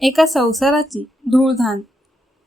एका संसाराची धूळधान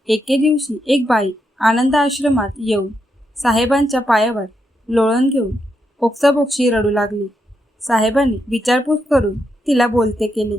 एके दिवशी एक बाई आनंद आश्रमात येऊन साहेबांच्या पायावर लोळण घेऊन ओक्साबोक्शी रडू लागली. साहेबांनी विचारपूस करून तिला बोलते केले.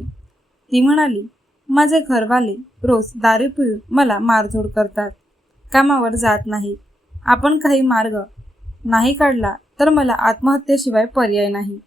ती म्हणाली माझे घरवाले रोज दारू पिऊन मला मारझोड करतात. कामावर जात नाहीत आपण काही मार्ग नाही काढला तर मला आत्महत्येशिवाय पर्याय नाही.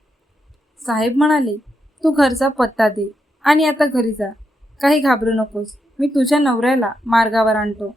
साहेब म्हणाले तू घरचा पत्ता दे आणि आता घरी जा. काही घाबरू नकोस. मी तुझ्या नवऱ्याला मार्गावर आणतो.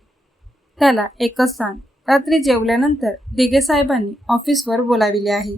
त्याला एकच सांग. रात्री जेवल्यानंतर दिगे साहेबांनी ऑफिसवर बोलाविले आहे.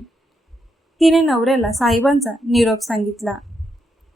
तिने नवऱ्याला साहेबांचा निरोप सांगितला.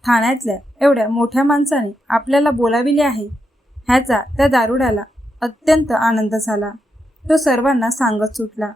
ठाण्यातल्या एवढ्या मोठ्या माणसाने आपल्याला बोलाविले आहे ह्याचा त्या दारुड्याला अत्यंत आनंद झाला. तो सर्वांना सांगत सुटला.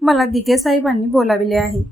मला दिगे साहेबांनी बोलाविले आहे.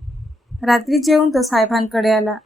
रात्री जेवून तो साहेबांकडे आला.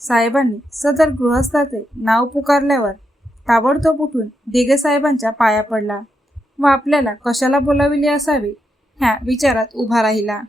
साहेबांनी सदर गृहस्थाचे नाव पुकारल्यावर ताबडतोब उठून दिगे साहेबांच्या पाया पडला व आपल्याला कशाला बोलाविले असावे ह्या विचारात उभा राहिला.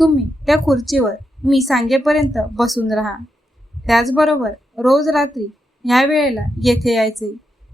तुम्ही त्या खुर्चीवर मी सांगेपर्यंत बसून राहा. त्याचबरोबर रोज रात्री ह्या वेळेला येथे यायचे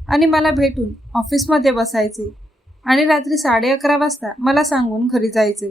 आणि मला भेटून ऑफिसमध्ये बसायचे आणि रात्री साडे अकरा वाजता मला सांगून घरी जायचे.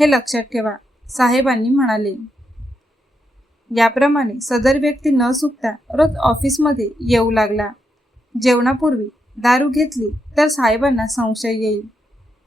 हे लक्षात ठेवा साहेबांनी म्हणाले. याप्रमाणे सदर व्यक्ती न चुकता रोज ऑफिसमध्ये येऊ लागला. जेवणापूर्वी दारू घेतली तर साहेबांना संशय येईल.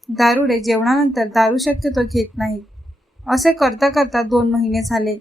दारुडे जेवणानंतर दारू शक्यतो घेत नाही असे करता करता दोन महिने झाले.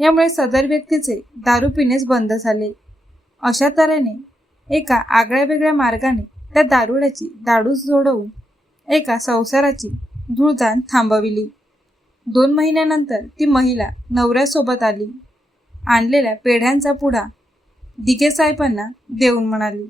यामुळे सदर व्यक्तीचे दारू पिणेच बंद झाले. अशा तऱ्हेने एका आगळ्या वेगळ्या मार्गाने त्या दारुड्याची दाडूस जोडवून एका संसाराची धूळजाण थांबविली. दोन महिन्यानंतर ती महिला नवऱ्यासोबत आली. आणलेल्या पेढ्यांचा पुडा दिघे साहेबांना देऊन म्हणाली.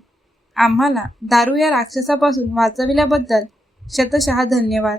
आम्हाला दारू या राक्षसापासून वाचविल्याबद्दल शतशः धन्यवाद.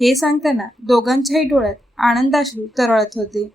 हे सांगताना दोघांच्याही डोळ्यात आनंदाश्रू तरळत होते.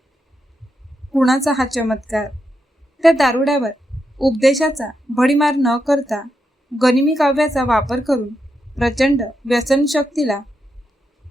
कुणाचा हा चमत्कार? त्या दारुड्यावर उपदेशाचा भडीमार न करता गनिमी काव्याचा वापर करून प्रचंड व्यसनशक्तीला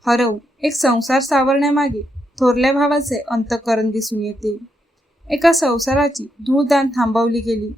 हरवून एक संसार सावरण्यामागे थोरल्या भावाचे अंतकरण दिसून येते. एका संसाराची धूळदान थांबवली गेली.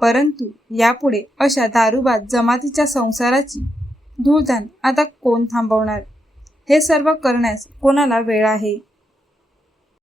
परंतु यापुढे अशा दारूबाद जमातीच्या संसाराची धूळदान आता कोण थांबवणार? हे सर्व करण्यास कोणाला वेळ आहे?